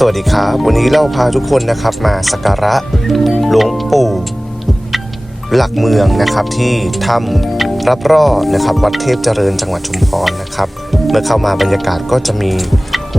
สวัสดีครับ วันนี้เราพาทุกคนนะครับมาสักการะหลวงปู่ หลักเมืองนะครับที่ถ้ำรับรอดนะครับ วัดเทพเจริญจังหวัดชุมพรนะครับ เมื่อเข้ามาบรรยากาศก็จะมี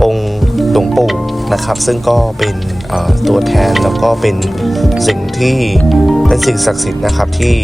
องค์หลวงปู่นะครับ ซึ่งก็เป็นตัวแทนแล้วก็เป็นสิ่งที่เป็นสิ่งศักดิ์สิทธิ์นะครับที่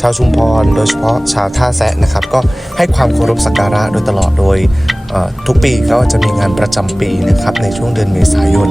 ชาวชุมพร โดยเฉพาะชาวท่าแซะนะครับ ก็ให้ความเคารพสักการะโดยตลอดโดยทุกปีก็จะมีงานประจำปีนะครับในช่วงเดือนเมษายน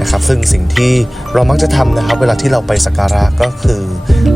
นะครับซึ่งสิ่งที่เรามักจะทำนะครับ เวลาที่เราไปสักการะก็คือ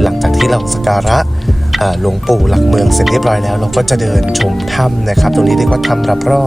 หลังจากที่เราสักการะหลวงปู่หลักเมืองเสร็จเรียบร้อยแล้ว เราก็จะเดินชมถ้ำนะครับ ตรงนี้เรียกว่าถ้ำรับรอ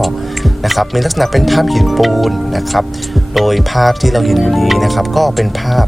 นะครับมีลักษณะเป็นถ้ำหินปูนนะครับโดยภาพที่เราเห็นอยู่นี้นะครับก็เป็นภาพ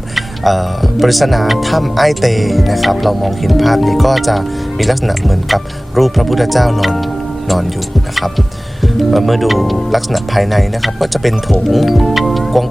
ปริศนาถ้ำไอเตนะครับเรามองเห็นภาพนี้ก็จะมีลักษณะเหมือนกับรูปพระพุทธเจ้านอนนอนอยู่นะครับเมื่อดูลักษณะภายในนะครับก็จะเป็นโถง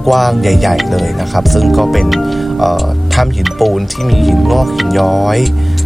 กว้างๆใหญ่ ๆ เลยนะครับ ซึ่งก็เป็นถ้ำหินปูนที่มีหินงอกหินย้อย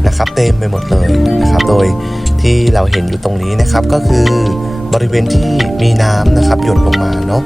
นะครับ เต็มไปหมดเลยนะครับ โดยที่เราเห็นอยู่ตรงนี้นะครับก็คือ บริเวณที่มีน้ำนะครับหยดลงมาเนาะ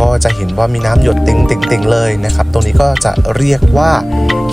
ก็จะเห็นว่ามีน้ำหยดเต็งๆเลยนะครับ ตรงนี้ก็จะเรียกว่า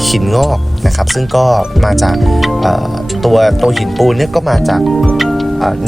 หินงอกนะครับ ซึ่งก็มาจากตัวตัวหินปูนเนี่ยก็มาจาก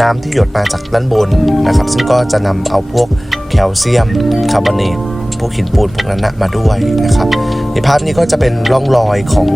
น้ำที่หยดมาจากด้านบนนะครับ ซึ่งก็จะนำเอาพวกแคลเซียมคาร์บอเนตพวกหินปูนพวกนั้นนะมาด้วยนะครับ ในภาพนี้ก็จะเป็นร่องรอยของ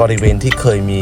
บริเวณที่เคยมี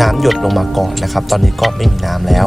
น้ำหยดลงมาก่อนนะครับ ตอนนี้ก็ไม่มีน้ำแล้ว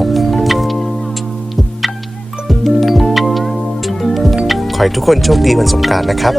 ขอให้ทุกคนโชคดีวันสงกรารนะครับ